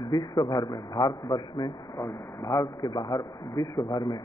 विश्व भर में, भारतवर्ष में और भारत के बाहर विश्व भर में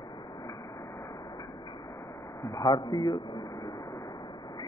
भारतीय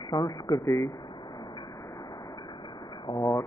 संस्कृति और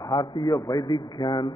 भारतीय वैदिक ज्ञान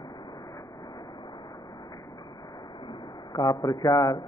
का प्रचार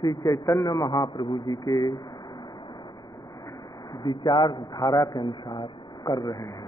श्री चैतन्य महाप्रभु जी के विचारधारा के अनुसार कर रहे हैं।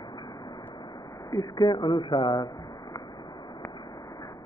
इसके अनुसार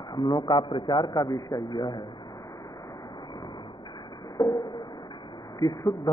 हम लोग का प्रचार का विषय यह है कि शुद्ध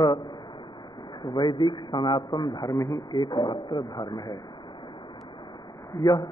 वैदिक सनातन धर्म ही एकमात्र धर्म है। यह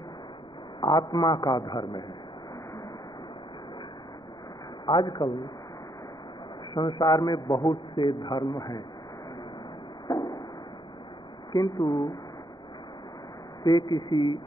आत्मा का धर्म है। आजकल संसार में बहुत से धर्म हैं, किंतु वे किसी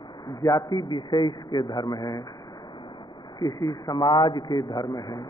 जाति विशेष के धर्म हैं, किसी समाज के धर्म हैं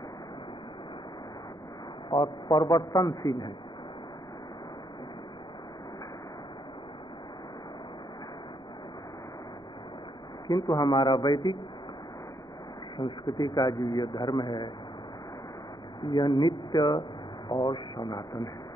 और परिवर्तनशील हैं। किंतु हमारा वैदिक संस्कृति का जो यह धर्म है, यह नित्य और सनातन है।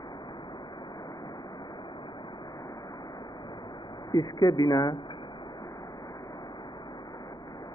इसके बिना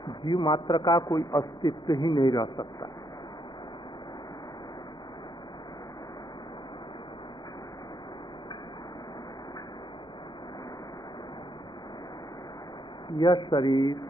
जीव मात्र का कोई अस्तित्व ही नहीं रह सकता। यह शरीर,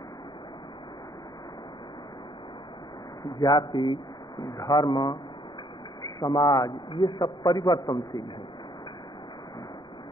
जाति, धर्म, समाज, ये सब परिवर्तनशील है।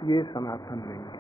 ये सनातन नहीं है।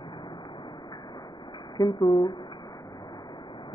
किंतु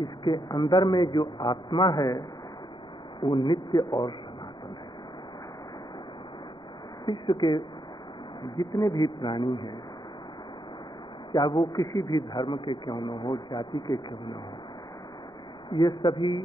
इसके अंदर में जो आत्मा है, वो नित्य और सनातन है। विश्व के जितने भी प्राणी हैं, चाहे वो किसी भी धर्म के क्यों न हो, जाति के क्यों न हो, ये सभी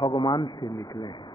भगवान से निकले हैं।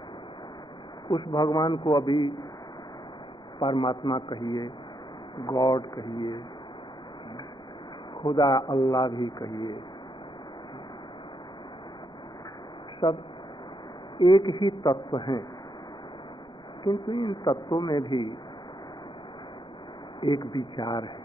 उस भगवान को अभी परमात्मा कहिए, गॉड कहिए खुदा अल्लाह भी कहिए। सब एक ही तत्व हैं, किंतु इन तत्वों में भी एक विचार है।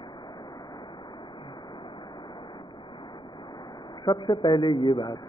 सबसे पहले ये बात,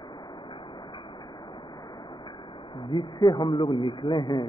जिससे हम लोग निकले हैं,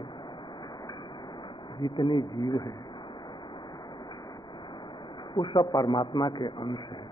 जितने जीव हैं, वो सब परमात्मा के अंश हैं।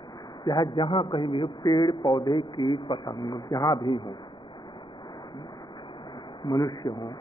चाहे जहाँ कहीं भी हो पेड़, पौधे, कीट, पतंग, जहाँ भी हो। मनुष्य हो,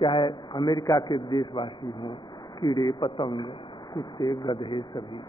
चाहे अमेरिका के देशवासी हों, कीड़े, पतंग, कुत्ते, गधे सभी।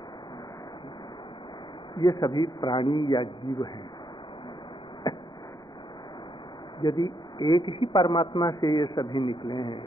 ये सभी प्राणी या जीव हैं। यदि एक ही परमात्मा से ये सभी निकले हैं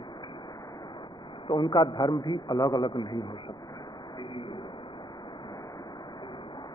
तो उनका धर्म भी अलग अलग नहीं हो सकता।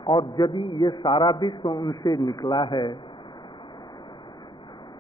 और यदि ये सारा विश्व उनसे निकला है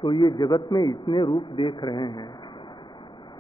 तो ये जगत में इतने रूप देख रहे हैं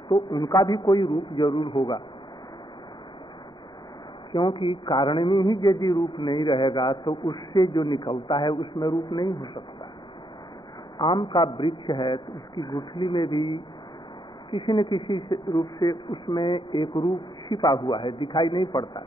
तो उनका भी कोई रूप ज़रूर होगा। क्योंकि कारण में ही यदि रूप नहीं रहेगा तो उससे जो निकलता है, उसमें रूप नहीं हो सकता। आम का वृक्ष है तो उसकी गुठली में भी किसी न किसी रूप से उसमें एक रूप छिपा हुआ है, दिखाई नहीं पड़ता।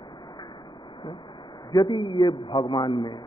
यदि ये भगवान में,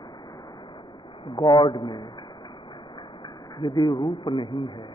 गॉड में यदि रूप नहीं है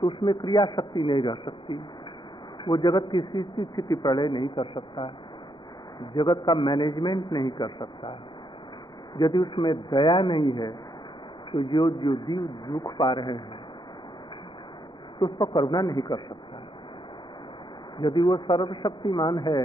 तो उसमें क्रिया शक्ति नहीं रह सकती। वो जगत की सृष्टि स्थिति प्रलय नहीं कर सकता। जगत का मैनेजमेंट नहीं कर सकता। यदि उसमें दया नहीं है तो जो जो जीव दुख पा रहे हैं तो उस पर करुणा नहीं कर सकता। यदि वो सर्वशक्तिमान है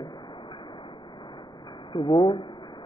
तो वो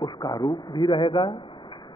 उसका रूप भी रहेगा,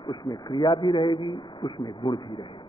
उसमें क्रिया भी रहेगी, उसमें गुण भी रहेगी।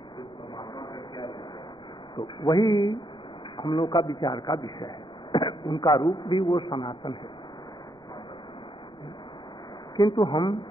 तो वही हम लोग का विचार का विषय है। उनका रूप भी वो सनातन है। किंतु हम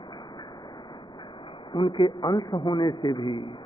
उनके अंश होने से भी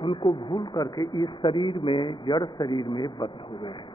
उनको भूल करके इस शरीर में, जड़ शरीर में बद्ध हो गए हैं।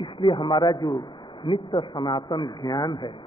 इसलिए हमारा जो नित्य सनातन ज्ञान है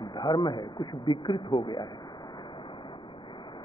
धर्म है, कुछ विकृत हो गया है।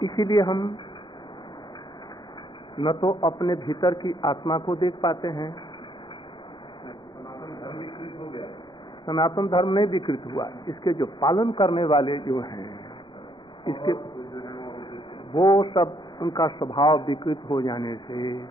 इसीलिए हम न तो अपने भीतर की आत्मा को देख पाते हैं। सनातन धर्म नहीं विकृत हुआ। इसके जो पालन करने वाले जो हैं, इसके वो सब उनका स्वभाव विकृत हो जाने से,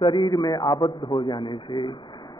शरीर में आबद्ध हो जाने से,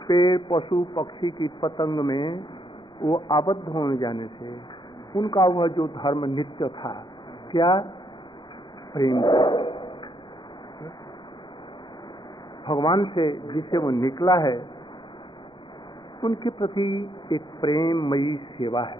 पेड़, पशु, पक्षी की पतंग में वो आबद्ध होने जाने से उनका वह जो धर्म नित्य था, क्या प्रेम था? भगवान से जिसे वो निकला है, उनके प्रति एक प्रेममयी सेवा है।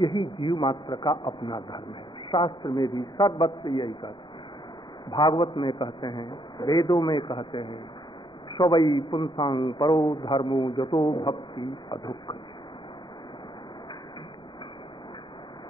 यही जीव मात्र का अपना धर्म है। शास्त्र में भी सर्वत्र यही कहते भागवत में कहते हैं, वेदों में कहते हैं स्वई पुंसांग परो धर्मो जतो भक्ति अधुख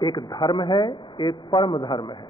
एक धर्म है, एक परम धर्म है।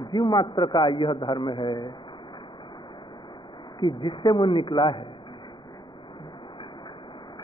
जीव मात्र का यह धर्म है कि जिससे वो निकला है,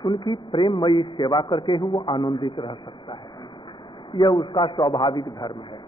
उनकी प्रेममयी सेवा करके ही वो आनंदित रह सकता है। यह उसका स्वाभाविक धर्म है।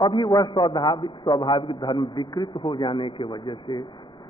अभी वह स्वाभाविक स्वाभाविक धर्म विकृत हो जाने की वजह से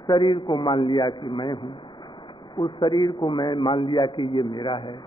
शरीर को मान लिया कि मैं हूँ। उस शरीर को मैं, मान लिया कि ये मेरा है।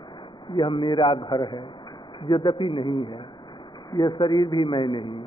यह मेरा घर है। यद्यपि नहीं है, यह शरीर भी मैं नहीं,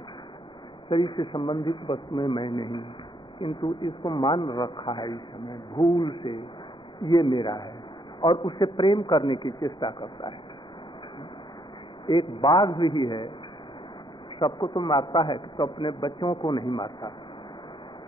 शरीर से संबंधित वस्तु में मैं नहीं, किंतु इसको मान रखा है इस समय, भूल से ये मेरा है और उसे प्रेम करने की चेष्टा करता है। एक बाघ भी है, सबको तो मारता है तो अपने बच्चों को नहीं मारता,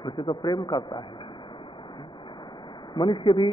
उसे तो प्रेम करता है। मनुष्य भी,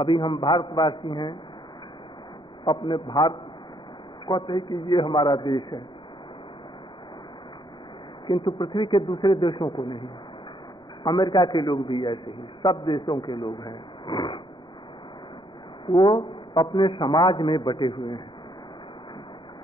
अभी हम भारतवासी हैं, अपने भारत कहते हैं कि ये हमारा देश है। किंतु पृथ्वी के दूसरे देशों को नहीं। अमेरिका के लोग भी ऐसे ही, सब देशों के लोग हैं। वो अपने समाज में बटे हुए हैं।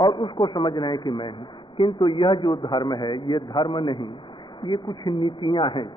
और उसको समझ रहे हैं कि मैं हूँ। किंतु यह जो धर्म है, ये धर्म नहीं, ये कुछ नीतियाँ हैं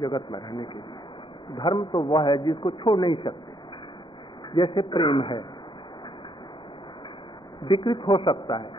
जगत में रहने के लिए। धर्म तो वह है जिसको छोड़ नहीं सकते। जैसे प्रेम है। विकृत हो सकता है।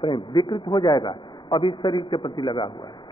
प्रेम विकृत हो जाएगा अभी शरीर के प्रति लगा हुआ है।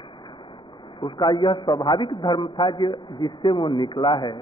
उसका यह स्वाभाविक धर्म था जो जिससे वो निकला है,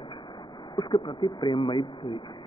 उसके प्रति प्रेममयी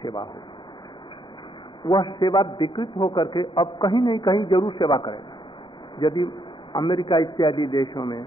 सेवा हो। वह सेवा विकृत होकर के अब कहीं नहीं कहीं ज़रूर सेवा करेगा यदि अमेरिका इत्यादि देशों में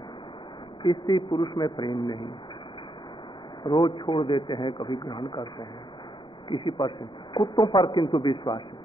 स्त्री पुरुष में प्रेम नहीं, रोज छोड़ देते हैं, कभी ग्रहण करते हैं, किसी पर से कुत्तों पर किंतु विश्वास है।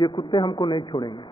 ये कुत्ते हमको नहीं छोड़ेंगे।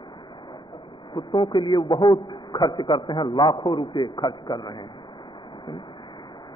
कुत्तों के लिए बहुत खर्च करते हैं, लाखों रुपए खर्च कर रहे हैं।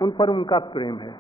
उन पर उनका प्रेम है।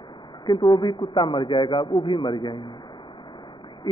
किंतु वो भी कुत्ता मर जाएगा, वो भी मर जाएँगे।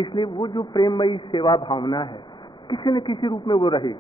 इसलिए वो जो प्रेममयी सेवा भावना है, किसी न किसी रूप में वो रहे।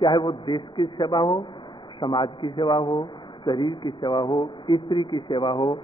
चाहे वो देश की सेवा हो, समाज की सेवा हो, शरीर की सेवा हो, स्त्री की सेवा हो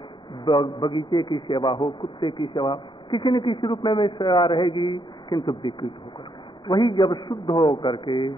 बगीचे की सेवा हो, कुत्ते की सेवा, किसी न किसी रूप में सेवा रहेगी, किंतु विकृत होकर। वही जब शुद्ध हो करके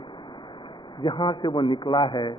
जहाँ से वो निकला है,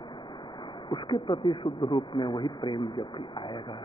उसके प्रति शुद्ध रूप में वही प्रेम जब भी आएगा।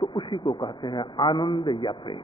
तो उसी को कहते हैं आनंद या प्रेम।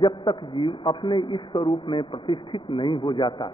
जब तक जीव अपने इस स्वरूप में प्रतिष्ठित नहीं हो जाता,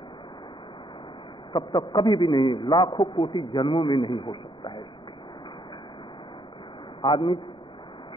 तब तक कभी भी नहीं, लाखों कोटि जन्मों में नहीं हो सकता है। आदमी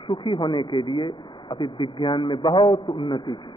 सुखी होने के लिए अभी विज्ञान में बहुत उन्नति की।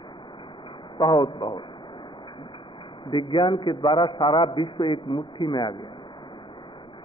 बहुत बहुत। विज्ञान के द्वारा सारा विश्व एक मुट्ठी में आ गया।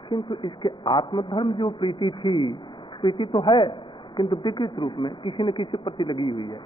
किंतु इसके आत्मधर्म जो प्रीति थी, प्रीति तो है, किंतु विकृत रूप में किसी न किसी प्रति लगी हुई है।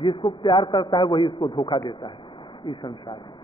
जिसको प्यार करता है, वही उसको धोखा देता है इस संसार में।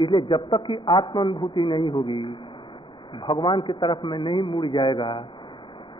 इसलिए जब तक कि आत्म अनुभूति नहीं होगी भगवान की तरफ़ में नहीं मुड़ जाएगा,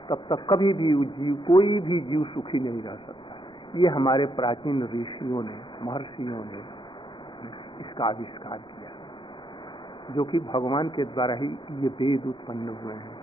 तब तक कभी भी जीव, कोई भी जीव सुखी नहीं रह सकता। ये हमारे प्राचीन ऋषियों ने, महर्षियों ने इसका आविष्कार किया, जो कि भगवान के द्वारा ही ये वेद उत्पन्न हुए हैं।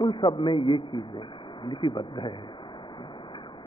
उन सब में ये चीज़ें लिपिबद्ध है।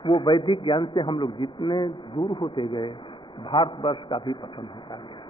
वो वैदिक ज्ञान से हम लोग जितने दूर होते गए, भारतवर्ष का भी पतन होता गया।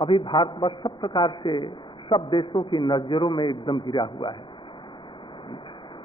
अभी भारतवर्ष सब प्रकार से सब देशों की नज़रों में एकदम गिरा हुआ है।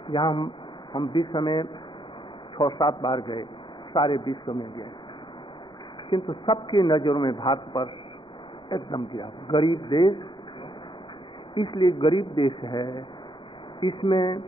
यहाँ हम हम विश्व में छः सात बार गए, सारे विश्व में गए। किंतु सबके नज़रों में भारतवर्ष एकदम गिरा गरीब देश, इसलिए गरीब देश है। इसमें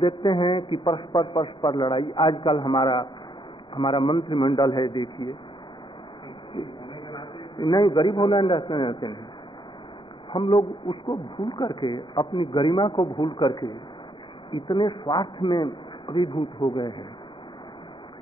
देखते हैं कि परस्पर परस्पर लड़ाई। आजकल हमारा हमारा मंत्रिमंडल है, देखिए। नहीं, गरीब होना रहते नहीं हम लोग उसको भूल करके, अपनी गरिमा को भूल करके इतने स्वार्थ में अभिभूत हो गए हैं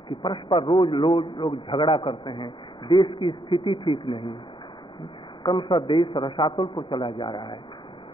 कि परस्पर रोज रोज लोग झगड़ा करते हैं। देश की स्थिति ठीक नहीं। क्रमशः देश रसातल को चला जा रहा है।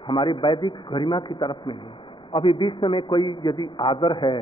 हमारी वैदिक गरिमा की तरफ़ नहीं। अभी विश्व में कोई यदि आदर है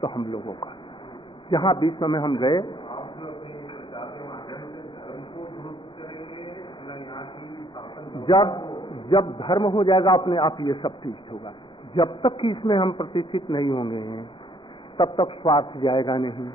तो हम लोगों का। जहाँ विश्व में हम गए, जब जब धर्म हो जाएगा, अपने आप ये सब ठीक होगा। जब तक कि इसमें हम प्रतिष्ठित नहीं होंगे, तब तक स्वार्थ जाएगा नहीं।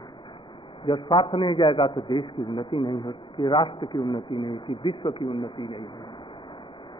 जब स्वार्थ नहीं जाएगा तो देश की उन्नति नहीं हो राष्ट्र की उन्नति नहीं होती, विश्व की उन्नति नहीं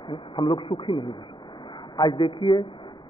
हो हम लोग सुखी नहीं हो। सकते आज देखिए,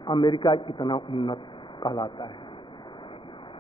अमेरिका इतना उन्नत कहलाता है।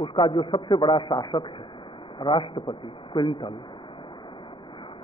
उसका जो सबसे बड़ा शासक है, राष्ट्रपति क्लिंटन,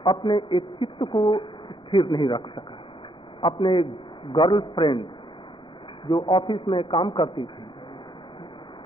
अपने एक चित्त को स्थिर नहीं रख सका। अपने गर्ल फ्रेंड जो ऑफ़िस में काम करती थी,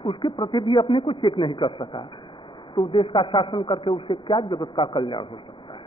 उसके प्रति भी अपने को चेक नहीं कर सका। तो देश का शासन करके उससे क्या जगत का कल्याण हो सकता है?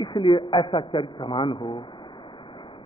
इसलिए ऐसा चरित्रमान हो,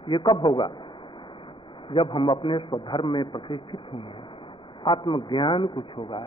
ये कब होगा? जब हम अपने स्वधर्म में प्रतिष्ठित होंगे, आत्मज्ञान कुछ होगा,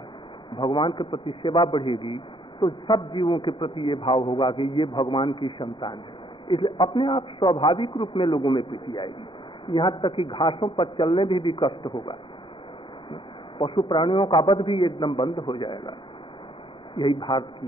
भगवान के प्रति सेवा बढ़ेगी तो सब जीवों के प्रति ये भाव होगा कि ये भगवान की संतान है। इसलिए अपने आप स्वाभाविक रूप में लोगों में प्रीति आएगी। यहाँ तक कि घासों पर चलने भी भी कष्ट होगा। पशु प्राणियों का वध भी एकदम बंद हो जाएगा। यही भारत की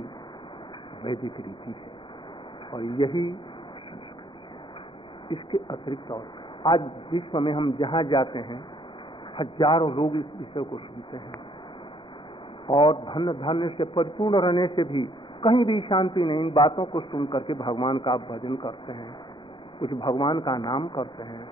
वैदिक रीति है और यही इसके अतिरिक्त और आज विश्व में हम जहाँ जाते हैं, हज़ारों लोग इस विषय को सुनते हैं और धन धन्य से परिपूर्ण रहने से भी कहीं भी शांति नहीं, बातों को सुन करके भगवान का भजन करते हैं, कुछ भगवान का नाम करते हैं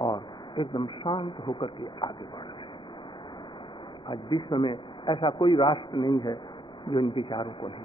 और एकदम शांत होकर के आगे बढ़ रहे हैं। आज विश्व में ऐसा कोई राष्ट्र नहीं है जो इन विचारों को नहीं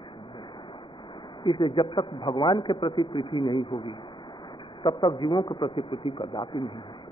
इसलिए जब तक भगवान के प्रति प्रीति नहीं होगी, तब तक जीवों के प्रति प्रीति कदापि नहीं होगी,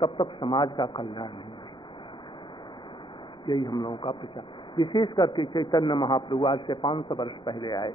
तब तक समाज का कल्याण नहीं होगा। यही हम लोगों का प्रचार विशेष करके चैतन्य महाप्रभु आज से 500 वर्ष पहले आए।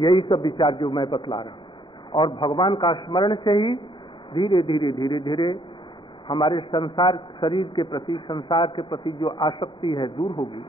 यही सब विचार जो मैं बतला रहा हूँ। और भगवान का स्मरण से ही धीरे धीरे धीरे धीरे हमारे संसार, शरीर के प्रति, संसार के प्रति जो आसक्ति है दूर होगी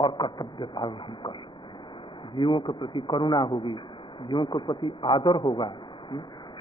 और कर्तव्य पालन हम कर सकते जीवों के प्रति करुणा होगी, जीवों के प्रति आदर होगा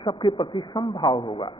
सबके प्रति संभाव होगा।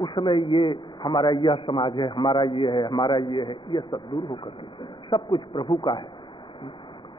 उस समय ये हमारा यह समाज है, हमारा ये है, हमारा ये है, ये सब दूर होकर के, सब कुछ प्रभु का है।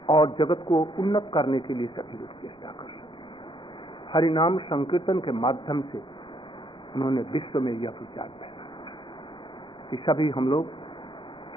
और जगत को उन्नत करने के लिए सभी लोग चेष्टा कर सकते हरिनाम संकीर्तन के माध्यम से उन्होंने विश्व में यह विचार फैला कि सभी हम लोग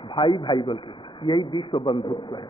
भाई भाई बल्कि यही विश्व बंधुत्व है।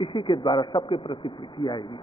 इसी के द्वारा सबके प्रति प्रीति आएगी।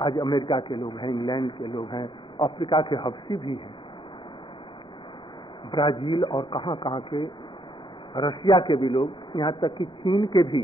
आज अमेरिका के लोग हैं, इंग्लैंड के लोग हैं, अफ्रीका के हफ्सी भी हैं। ब्राज़ील और कहाँ कहाँ के, रशिया के भी लोग, यहाँ तक कि चीन के भी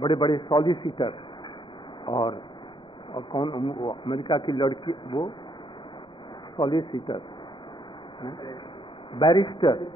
बड़े बड़े सॉलिसिटर और और कौन, वो अमेरिका की लड़की, वो सॉलिसिटर बैरिस्टर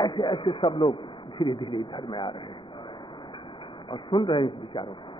ऐसे ऐसे सब लोग धीरे धीरे इधर में आ रहे हैं और सुन रहे हैं इस विचारों को।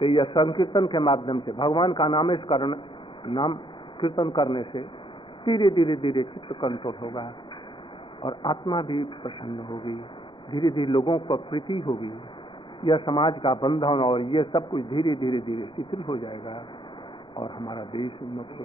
तो यह संकीर्तन के माध्यम से, भगवान का नाम इस कारण, नाम कीर्तन करने से धीरे धीरे धीरे चित्त कंट्रोल होगा और आत्मा भी प्रसन्न होगी। धीरे धीरे लोगों को प्रीति होगी। यह समाज का बंधन और यह सब कुछ धीरे धीरे धीरे शिथिल हो जाएगा और हमारा देश उन्नत हो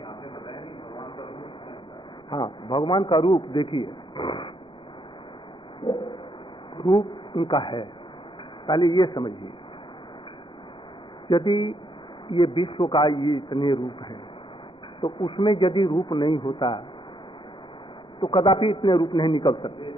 हाँ भगवान का रूप देखिए। रूप उनका है। पहले ये समझिए। यदि ये विश्व का ये इतने रूप है तो उसमें यदि रूप नहीं होता तो कदापि इतने रूप नहीं निकल सकते।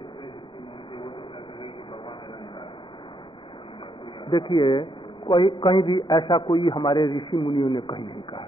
देखिए, कोई कहीं भी ऐसा कोई हमारे ऋषि मुनियों ने कहीं नहीं कहा।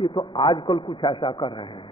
ये तो आजकल कुछ ऐसा कर रहे हैं।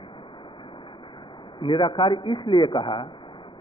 निराकार इसलिए कहा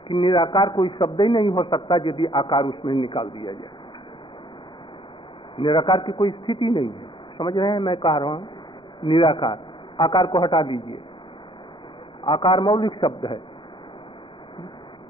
कि निराकार कोई शब्द ही नहीं हो सकता यदि आकार उसमें निकाल दिया जाए। निराकार की कोई स्थिति नहीं है। समझ रहे हैं? मैं कह रहा हूँ, निराकार। आकार को हटा दीजिए। आकार मौलिक शब्द है।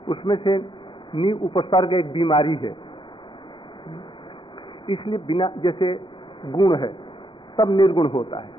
उसमें से नी उपसर्ग एक बीमारी है। इसलिए बिना, जैसे गुण है, सब निर्गुण होता है।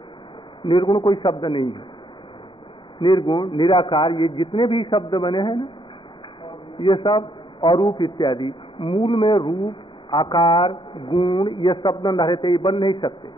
निर्गुण कोई शब्द नहीं है। निर्गुण, निराकार, ये जितने भी शब्द बने हैं ना, ये सब अरूप इत्यादि। मूल में रूप आकार, गुण, ये शब्द न रहते ये बन नहीं सकते।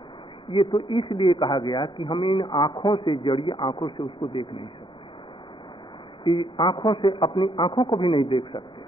ये तो इसलिए कहा गया कि हम इन आँखों से जड़िए आँखों से उसको देख नहीं सकते। कि आँखों से अपनी आँखों को भी नहीं देख सकते।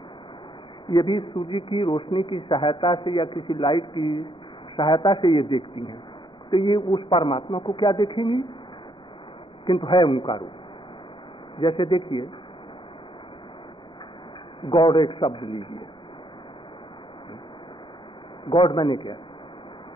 ये भी सूर्य की रोशनी की सहायता से या किसी लाइट की सहायता से ये देखती हैं। तो ये उस परमात्मा को क्या देखेंगी? किंतु है उनका रूप। जैसे देखिए गौड़ एक शब्द लीजिए। गॉड मैंने क्या।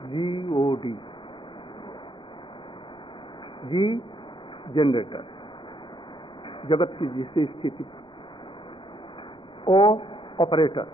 जी ओ डी जी जनरेटर जगत की जिससे स्थिति। ओ ऑपरेटर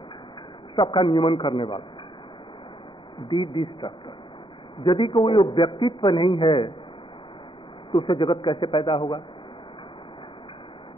सबका नियमन करने वाला। डी डिस्ट्रक्टर यदि कोई व्यक्तित्व नहीं है तो उसे जगत कैसे पैदा होगा?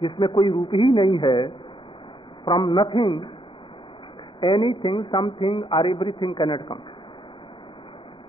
जिसमें कोई रूप ही नहीं है from nothing anything something or everything cannot come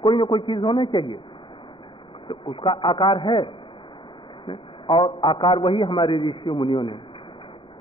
कोई ना कोई चीज़ होनी चाहिए। तो उसका आकार है। और आकार वही हमारे ऋषि मुनियों ने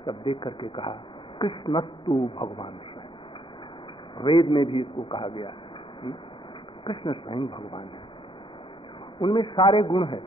जब देख करके कहा, कृष्णस्तु भगवान स्वयं। वेद में भी इसको कहा गया कृष्ण स्वयं भगवान है। उनमें सारे गुण है।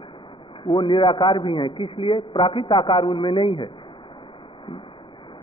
वो निराकार भी हैं। किस लिए? प्राकृत आकार उनमें नहीं है।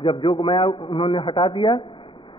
जब जोग माया उन्होंने हटा दिया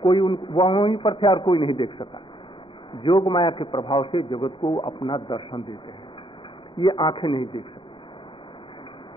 कोई उन, वहीं पर थे और कोई नहीं देख सका। जोग माया के प्रभाव से जगत को अपना दर्शन देते हैं। ये आँखें नहीं देख सकती।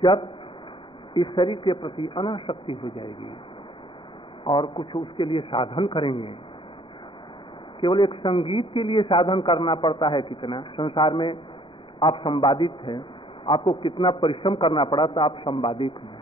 जब इस शरीर के प्रति अनाशक्ति हो जाएगी और कुछ उसके लिए साधन करेंगे, केवल एक संगीत के लिए साधन करना पड़ता है कितना? संसार में आप संवादित हैं, आपको कितना परिश्रम करना पड़ा तो आप संवादित हैं।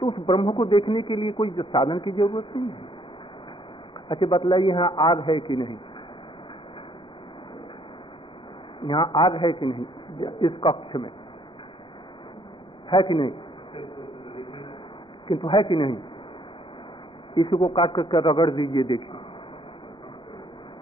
तो उस ब्रह्म को देखने के लिए कोई साधन की ज़रूरत नहीं है। अच्छा बतलाइए, यहाँ आग है कि नहीं? यहाँ आग है कि नहीं? इस कक्ष में। है कि नहीं? किंतु है कि नहीं? इसी को काट कर रगड़ दीजिए, देखिए।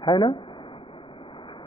है ना?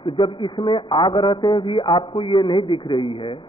तो जब इसमें आग रहते भी आपको ये नहीं दिख रही है,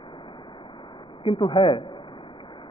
किंतु है।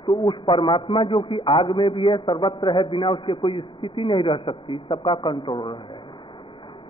तो उस परमात्मा जो कि आग में भी है, सर्वत्र है, बिना उसके कोई स्थिति नहीं रह सकती, सबका कंट्रोल है।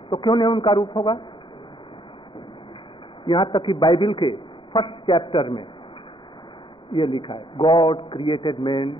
तो क्यों नहीं उनका रूप होगा? यहाँ तक कि बाइबल के फ़र्स्ट चैप्टर में यह लिखा है, God created man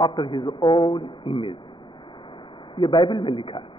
after his own image. ये बाइबल में लिखा है।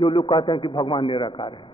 जो लोग कहते हैं कि भगवान निराकार है।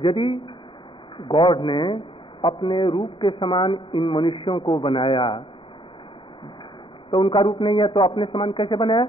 यदि गॉड ने अपने रूप के समान इन मनुष्यों को बनाया। तो उनका रूप नहीं है तो अपने समान कैसे बनाया?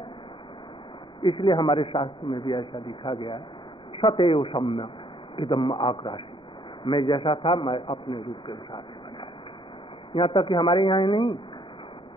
इसलिए हमारे शास्त्र में भी ऐसा लिखा गया सतएव सम्य इदम आक्राशी मैं जैसा था, मैं अपने रूप के अनुसार यहाँ तक कि हमारे यहाँ नहीं,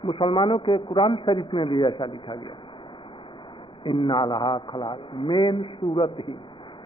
मुसलमानों के कुरान शरीफ में भी ऐसा लिखा गया इन्ना लहा खला मेन सूरत ही।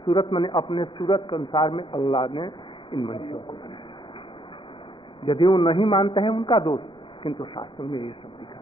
सूरत मैंने अपने सूरत के अनुसार में अल्लाह ने इन मनुष्यों को बनाया। यदि वो नहीं मानते हैं, उनका दोष। किंतु शास्त्रों में ये सब लिखा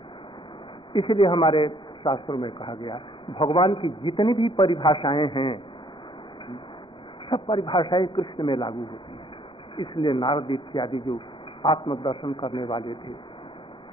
इसलिए हमारे शास्त्रों में कहा गया, भगवान की जितनी भी परिभाषाएँ हैं, सब परिभाषाएँ कृष्ण में लागू होती हैं। इसलिए नारद इत्यादि जो आत्मदर्शन करने वाले थे,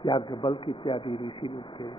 याज्ञबल इत्यादि ऋषि लोग थे,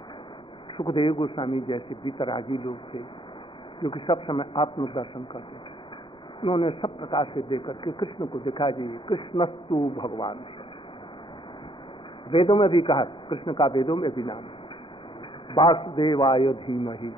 सुखदेव गोस्वामी जैसे वितरागी लोग थे, जो कि सब समय आत्मदर्शन करते थे। उन्होंने सब प्रकार से देकर के कृष्ण को दिखा जी, कृष्णस्तु भगवान। वेदों में भी कहा, कृष्ण का वेदों में भी नाम। वासुदेवाय धीमहि।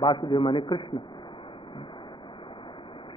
वासुदेव माने कृष्ण।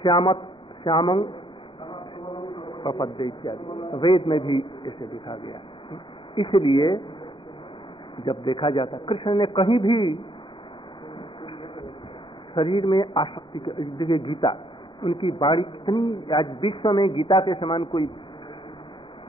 श्यामत श्यामंग प्रपद्य इत्यादि। वेद में भी इसे लिखा गया। इसलिए जब देखा जाता, कृष्ण ने कहीं भी शरीर में आसक्ति देखिए गीता। उनकी बाड़ी कितनी आज विश्व में गीता के समान कोई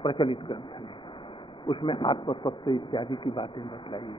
प्रचलित ग्रंथ नहीं। उसमें आत्मतत्व इत्यादि की बातें बतलाई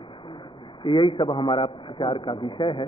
तो यही सब हमारा प्रचार का विषय है।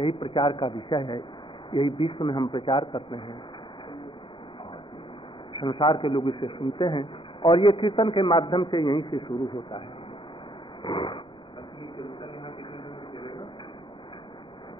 यही प्रचार का विषय है। यही विश्व में हम प्रचार करते हैं। संसार के लोग इसे सुनते हैं। और ये कीर्तन के माध्यम से यहीं से शुरू होता है।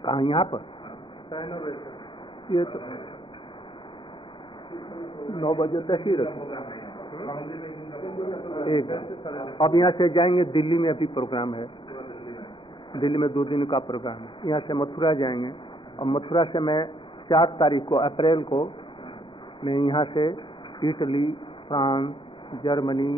कहा यहाँ पर। ये तो नौ बजे तक ही रखें। एक अब यहाँ से जाएँगे, दिल्ली में अभी प्रोग्राम है। दिल्ली में दो दिन का प्रोग्राम है। यहाँ से मथुरा जाएँगे। और मथुरा से मैं चार तारीख को, अप्रैल को, मैं यहाँ से इटली, फ्रांस, जर्मनी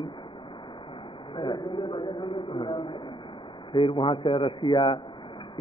फिर वहाँ से रसिया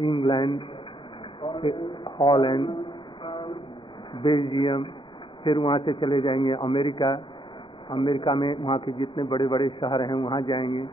इंग्लैंड हॉलैंड बेल्जियम फिर वहाँ से चले जाएँगे अमेरिका। अमेरिका में वहाँ के जितने बड़े बड़े शहर हैं वहाँ जाएँगे।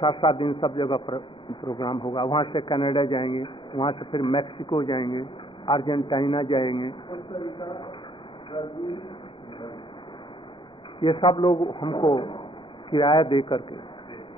सात सात दिन सब जगह प्र, प्रोग्राम होगा। वहाँ से कनाडा जाएँगे वहाँ से फिर मैक्सिको जाएँगे अर्जेंटीना जाएँगे। ये सब लोग हमको किराया दे करके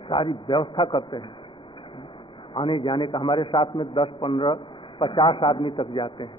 सारी व्यवस्था करते हैं। आने जाने का, हमारे साथ में दस, पंद्रह, पचास आदमी तक जाते हैं।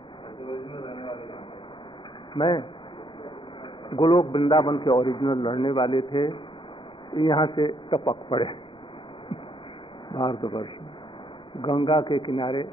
मैं गोलोक वृंदावन के ओरिजिनल लड़ने वाले थे। यहाँ से टपक पड़े। भारतवर्ष गंगा के किनारे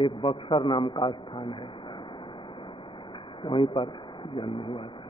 एक बक्सर नाम का स्थान है। वहीं पर जन्म हुआ था।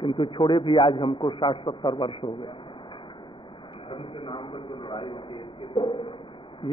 किंतु छोड़े भी आज हमको साठ, सत्तर वर्ष हो गए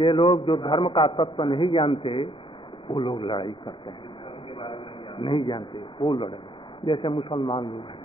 ये लोग जो धर्म का तत्व नहीं जानते वो लोग लड़ाई करते हैं। नहीं जानते। वो लड़े। जैसे मुसलमान लोग हैं।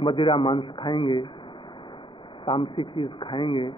मदिरा मांस खाएँगे तामसिक चीज़ खाएँगे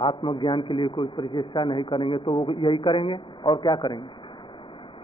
आत्मज्ञान के लिए कोई प्रचेष्टा नहीं करेंगे तो वो यही करेंगे और क्या करेंगे?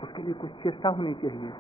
उसके लिए कुछ चेष्टा होनी चाहिए।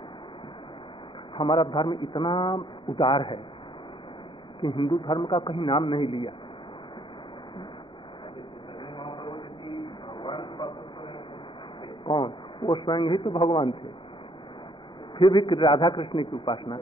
हमारा धर्म इतना उदार है कि हिंदू धर्म का कहीं नाम नहीं लिया। कौन? वो स्वयं ही तो भगवान थे। फिर भी राधा कृष्ण की उपासना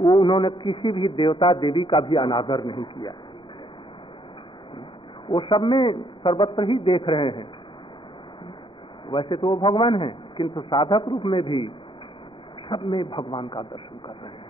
वो उन्होंने किसी भी देवता देवी का भी अनादर नहीं किया। वो सब में सर्वत्र ही देख रहे हैं। वैसे तो वो भगवान हैं, किंतु साधक रूप में भी सब में भगवान का दर्शन कर रहे हैं।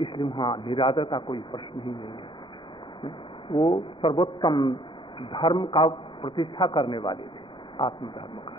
इसलिए वहाँ निरादर का कोई प्रश्न ही नहीं है। वो सर्वोत्तम धर्म का प्रतिष्ठा करने वाले थे, आत्मधर्म का।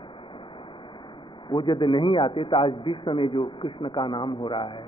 वो यदि नहीं आते तो आज विश्व में जो कृष्ण का नाम हो रहा है,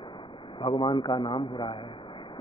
भगवान का नाम हो रहा है,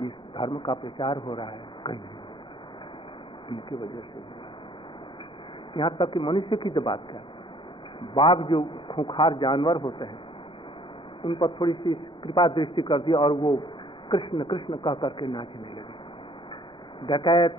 इस धर्म का प्रचार हो रहा है, कहीं इनकी वजह से यहाँ तक कि मनुष्य की जो बात क्या बाघ जो खूंखार जानवर होते हैं, उन पर थोड़ी सी कृपा दृष्टि कर दी और वो कृष्ण कृष्ण कह करके नाचने लगे। डकैत,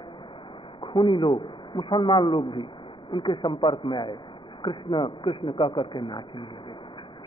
खूनी लोग, मुसलमान लोग भी उनके संपर्क में आए। कृष्ण कृष्ण कह करके नाचने लगे।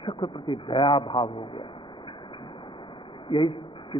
सबके प्रति दया भाव हो गया। यही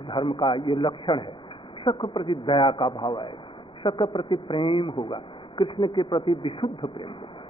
धर्म का ये लक्षण है। सबके प्रति दया का भाव आएगा सबके प्रति प्रेम होगा। कृष्ण के प्रति विशुद्ध प्रेम होगा।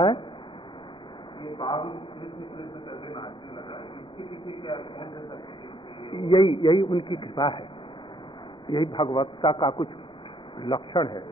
है? यही यही उनकी कृपा है। यही भगवत्ता का कुछ लक्षण है।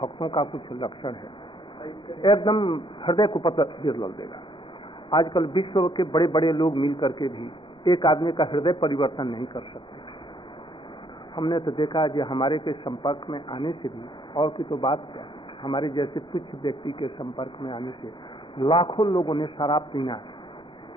भक्तों का कुछ लक्षण है। एकदम हृदय को पता बिरल देगा। आजकल विश्व के बड़े बड़े लोग मिल करके भी एक आदमी का हृदय परिवर्तन नहीं कर सकते। हमने तो देखा जो हमारे के संपर्क में आने से भी और की तो बात क्या? हमारे जैसे तुच्छ व्यक्ति के संपर्क में आने से लाखों लोगों ने शराब पीना,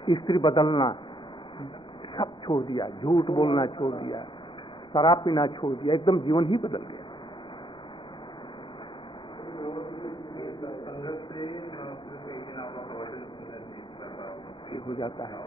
स्त्री बदलना सब छोड़ दिया, झूठ बोलना छोड़ दिया, शराब पीना छोड़ दिया, एकदम जीवन ही बदल गया। ये हो जाता है।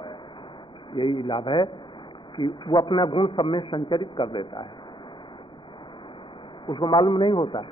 यही लाभ है कि वो अपना गुण सब में संचरित कर देता है। उसको मालूम नहीं होता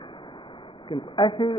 किंतु ऐसे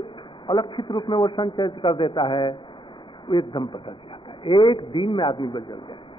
अलक्षित रूप में वो संचरित कर देता है, वो एकदम बदल जाता है। एक दिन में आदमी बदल जाए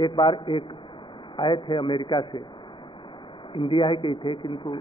एक बार एक आए थे अमेरिका से। इंडिया ही के थे किंतु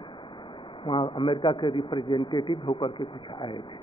वहाँ अमेरिका के रिप्रेजेंटेटिव होकर के कुछ आए थे।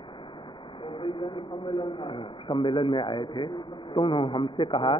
सम्मेलन में आए थे। तो उन्होंने हमसे कहा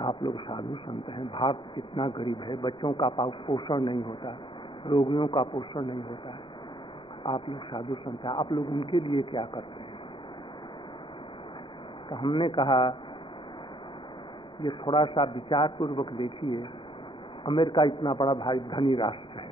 आप लोग साधु संत हैं भारत इतना गरीब है बच्चों का पोषण नहीं होता रोगियों का पोषण नहीं होता। है आप लोग साधु संत हैं आप लोग उनके लिए क्या करते हैं? तो हमने कहा ये थोड़ा सा विचार पूर्वक देखिए, अमेरिका इतना बड़ा भाई धनी राष्ट्र है।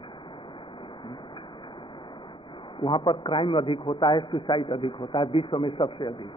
वहाँ पर क्राइम अधिक होता है, सुसाइड अधिक होता है, विश्व में सबसे अधिक।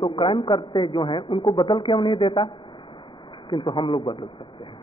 तो क्राइम करते जो हैं, उनको बदल क्यों नहीं देता? किंतु हम लोग बदल सकते हैं।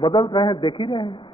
बदल रहे हैं, देख ही रहे हैं।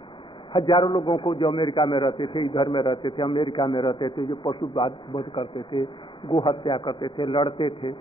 हज़ारों लोगों को जो अमेरिका में रहते थे, इधर में रहते थे, अमेरिका में रहते थे, जो पशु वध करते थे, गो हत्या करते थे, लड़ते थे,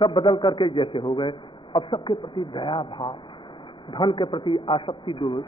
सब बदल करके जैसे हो गए। अब सबके प्रति दया भाव, धन के प्रति आसक्ति दूर।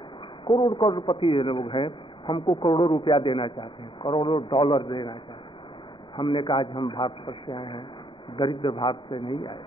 करोड़ करोड़पति लोग हैं, हमको करोड़ों रुपया देना चाहते हैं, करोड़ों डॉलर देना चाहते हैं। हमने कहा, आज हम भारत पर से आए हैं, दरिद्र भारत से नहीं आए।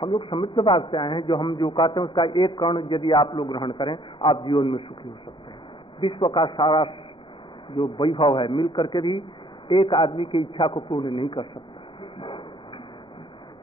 हम लोग समृद्ध भारत से आए हैं, जो हम जो कहते हैं, उसका एक कर्ण यदि आप लोग ग्रहण करें, आप जीवन में सुखी हो सकते हैं। विश्व का सारा जो वैभव है मिल करके भी एक आदमी की इच्छा को पूर्ण नहीं कर सकता।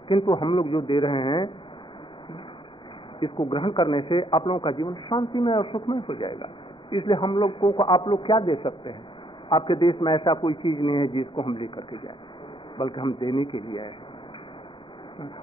किंतु हम लोग जो दे रहे हैं, इसको ग्रहण करने से आप लोगों का जीवन शांति में और सुखमय हो जाएगा। इसलिए हम लोगों को आप लोग क्या दे सकते हैं? आपके देश में ऐसा कोई चीज़ नहीं है जिसको हम लेकर के जाए, बल्कि हम देने के लिए आए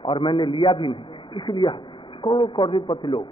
और मैंने लिया भी नहीं, इसलिए करोड़ करोड़पति लोग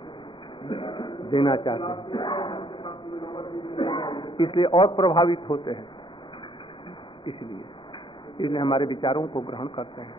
देना चाहते हैं। इसलिए और प्रभावित होते हैं। इसलिए इसलिए हमारे विचारों को ग्रहण करते हैं।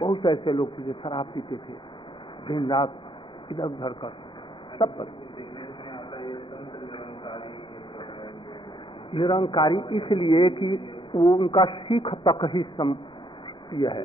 बहुत ऐसे लोग थे जो शराब पीते थे, दिन रात इधर उधर कर, सब पर। निरंकारी इसलिए कि वो उनका सीख तक ही सम यह है।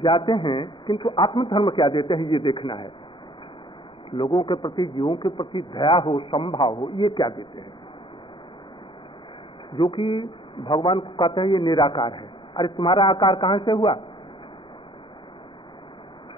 जाते हैं, किंतु आत्मधर्म क्या देते हैं, ये देखना है। लोगों के प्रति, जीवों के प्रति दया हो संभाव हो, ये क्या देते हैं? जो कि भगवान को कहते हैं ये निराकार है। अरे तुम्हारा आकार कहाँ से हुआ?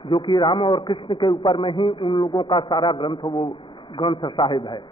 जो कि राम और कृष्ण के ऊपर में ही उन लोगों का सारा ग्रंथ, वो ग्रंथ साहिब है,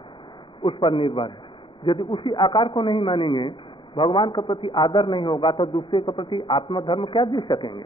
उस पर निर्भर है। यदि उसी आकार को नहीं मानेंगे, भगवान के प्रति आदर नहीं होगा तो दूसरे के प्रति आत्मधर्म क्या दे सकेंगे?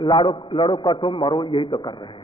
लाड़ो, लड़ो, कटो, मरो, यही तो कर रहे हैं।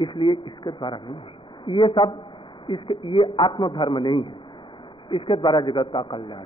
इसलिए इसके द्वारा नहीं है। ये सब इसके, ये आत्मधर्म नहीं है। इसके द्वारा जगत का कल्याण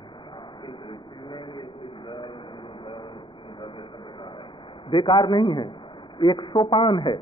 बेकार नहीं है। एक सोपान है।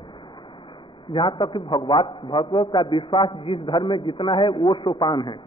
जहाँ तक कि भगवत भगवत का विश्वास जिस धर्म में जितना है, वो सोपान है?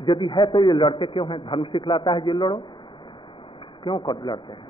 यदि है तो ये लड़ते क्यों हैं? धर्म सिखलाता है ये लड़ो। क्यों कर लड़ते हैं?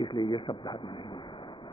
इसलिए ये सब धर्म नहीं है।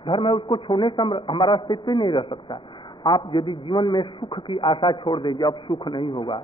धर्म है, उसको छोड़ने से हमारा अस्तित्व ही नहीं रह सकता। आप यदि जीवन में सुख की आशा छोड़ दें अब सुख नहीं होगा।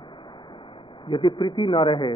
यदि प्रीति न रहे,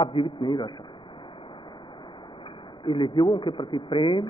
आप जीवित नहीं रह सकते। इसलिए जीवों के प्रति प्रेम,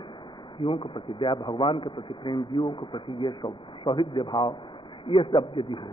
जीवों के प्रति दया, भगवान के प्रति प्रेम, जीवों के प्रति ये सब सौहृदय भाव, ये सब यदि हो,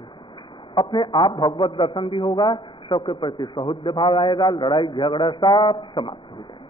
अपने आप भगवत दर्शन भी होगा, सबके प्रति सौहृदय भाव आएगा, लड़ाई झगड़ा सब समाप्त हो जाएगा।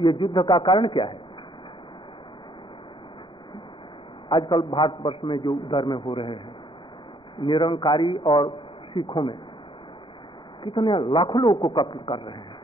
ये युद्ध का कारण क्या है? आजकल भारतवर्ष में जो धर्म हो रहे हैं, निरंकारी और सिखों में, कितने लाखों लोगों को कत्ल कर रहे हैं।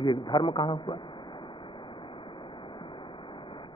ये धर्म कहाँ हुआ?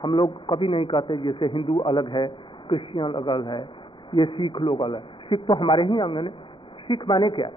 हम लोग कभी नहीं कहते जैसे हिंदू अलग है, क्रिश्चियन अलग है, ये सिख लोग अलग सिख तो हमारे ही अंग ने। सिख माने क्या?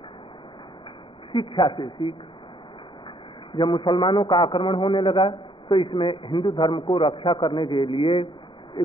शिक्षा से सीख। जब मुसलमानों का आक्रमण होने लगा तो इसमें हिंदू धर्म को रक्षा करने के लिए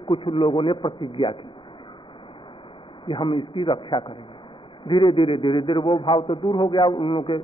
कुछ लोगों ने प्रतिज्ञा की कि हम इसकी रक्षा करेंगे। धीरे धीरे धीरे धीरे वो भाव तो दूर हो गया उन लोगों के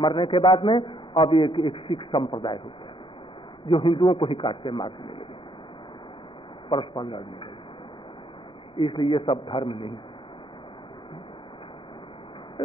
मरने के बाद में। अब एक, एक सिख संप्रदाय हो गया जो हिंदुओं को ही काटते मारने लगे परस्पर लड़ने लगे। इसलिए ये सब धर्म नहीं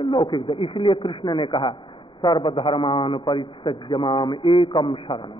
लौकिक इसलिए कृष्ण ने कहा सर्वधर्मान परित्यजमाम एकम शरण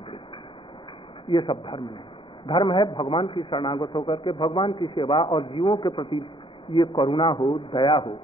ये सब धर्म नहीं धर्म है भगवान की शरणागत होकर के भगवान की सेवा और जीवों के प्रति ये करुणा हो, दया हो,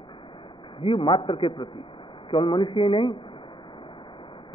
जीव मात्र के प्रति। केवल मनुष्य ही नहीं,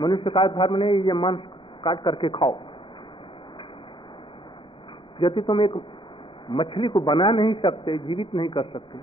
मनुष्य का धर्म नहीं, ये मांस काट करके खाओ। यदि तुम एक मछली को बना नहीं सकते, जीवित नहीं कर सकते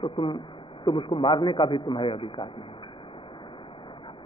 तो तुम तुम उसको मारने का भी तुम्हारे अधिकार नहीं।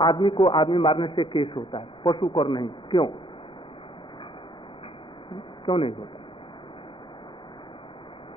आदमी को आदमी मारने से केस होता है, पशु कर नहीं। क्यों? क्यों नहीं होता?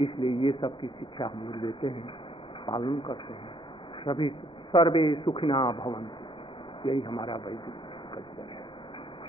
इसलिए ये सब की शिक्षा हम लोग देते हैं, पालन करते हैं। सभी, सर्वे सुखिना भवन यही हमारा वैदिक कल्चर है।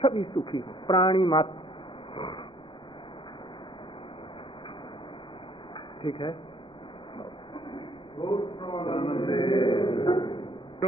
सभी सुखी हो, प्राणी मात्र ठीक है?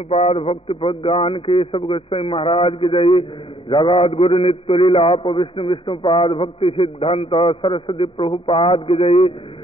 पाद भक्ति प्रज्ञान के सब गोस्वामी महाराज की जय। जगत गुरु नित्य लीलाप विष्णु विष्णुपाद भक्ति सिद्धांत सरस्वती प्रभुपाद की जय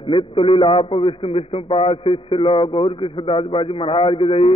नित्य लीलाप विष्णु विष्णुपाद शिष्य गौर कृष्णदास बाजी महाराज की जय।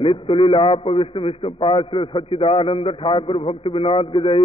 नित्य लीलाप विष्णु विष्णुपाद शिल सच्चिदानंद ठाकुर भक्त विनोद की जय।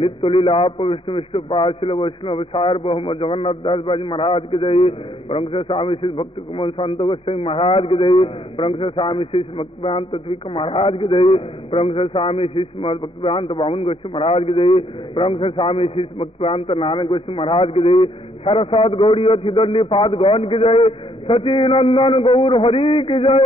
नित्य लीलाप विष्णु विष्णुपाद शिल वैष्णव सार्वभौम जगन्नाथ दास बाजी महाराज की जय। प्रंश स्वामी श्री भक्ति कुमार संत गोस्वामी महाराज की जय प्रंश स्वामी श्री भक्तिवेंत पृथ्वी महाराज की जय प्रंश स्वामी श्री भक्तिवेंत बामन गोस्वामी महाराज की जय प्रंश स्वामी श्री भक्तिवेंत नानक गोस्वामी महाराज की जय सरस्वत गौड़ी थिदंडी पाद गौन की जय सची नंदन गौर हरि की जय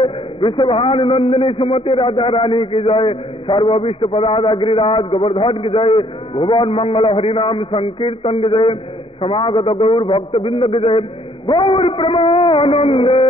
विश्वभान नंदिनी सुमति राधा रानी की जय सर्वविष्ट पदादा गिरिराज गोवर्धन की जय भुवन मंगल हरिनाम संकीर्तन की जय समागत गौर भक्त बिंद की जय। गौर प्रमानंदे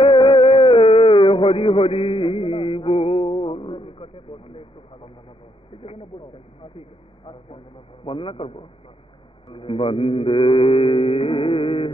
हरि हरि बोल। वंदना करबो वंदे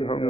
हम।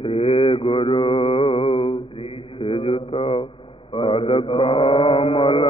श्री श्री श्री गुरू तमल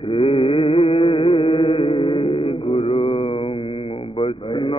श्री गुरू वषण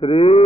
श्रीूपा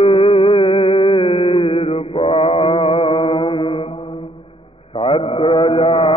सत र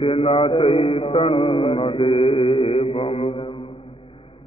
कृष्ण चैतन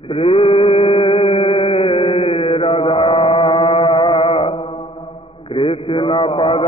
श्रीष प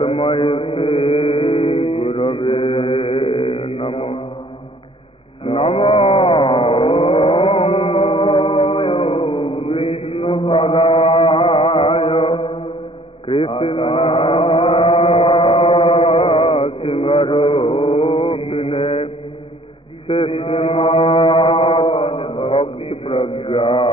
तस्मै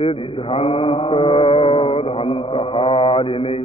सिद्धान्तोदन्तहारिणि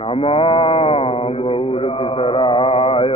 नमा गौरपितराय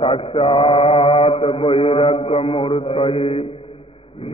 साक्षात् वैरग्मूर्तये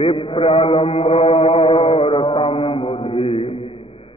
विप्रलम्बरसम्बुधि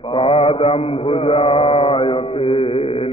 पादम्भुजाय ते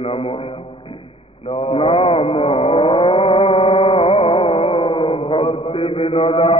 नमो नमो भक्तिविनोदा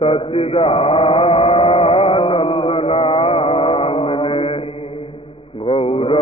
सचिदानन्दनामने नन्दना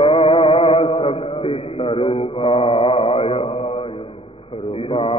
रूपानुभवराय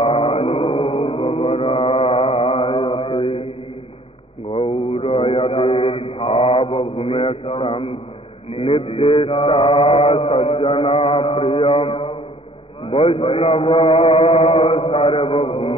शक्ति निर्देशा स्वरूप सज्जना प्रिय वैष्णव सर्वभूम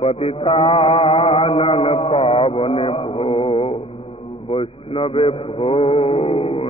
পতিতানন পাবনে ভো বৈষ্ণবে ভো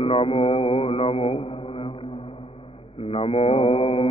নমো নমো নমো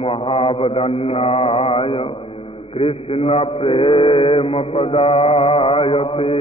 মহাবদন্নায় कृष्ण प्रेम पदायते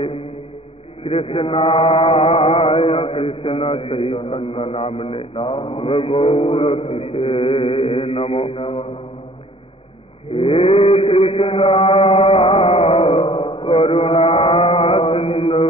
कृष्णाय कृष्ण चैतन्य नाम्ने गौर कृषे नम। हे कृष्ण करुणासिन्धु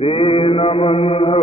दीनमन्धो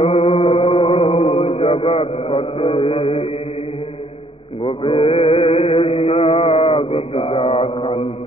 जगत्पते गोपे जा खन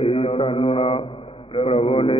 श्रीकृष्ण चैतन्य प्रभुनेतानन्द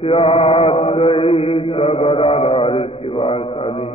स्याद्वैत गदाधर शिवासदि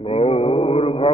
गौरभक्तवृन्द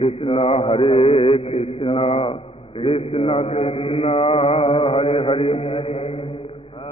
कृष्ण हरे कृष्ण कृष्ण कृष्ण हरे हरे।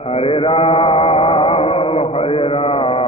हरे राम हरे राम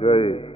जय।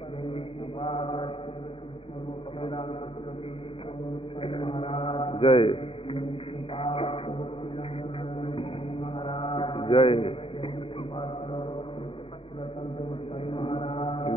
जय। जय।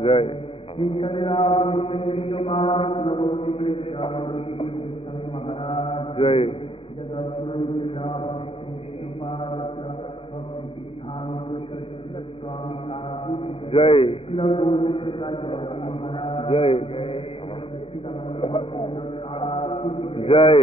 जय। जय। जय। जय। जय।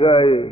जय।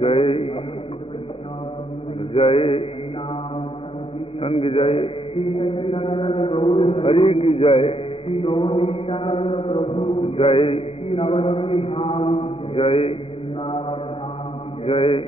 जय। जय। संग जय। हरि की जय। जय। जय। जय।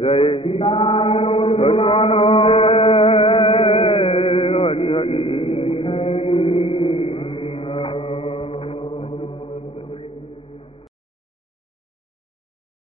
जय। भगवान। हरि हरि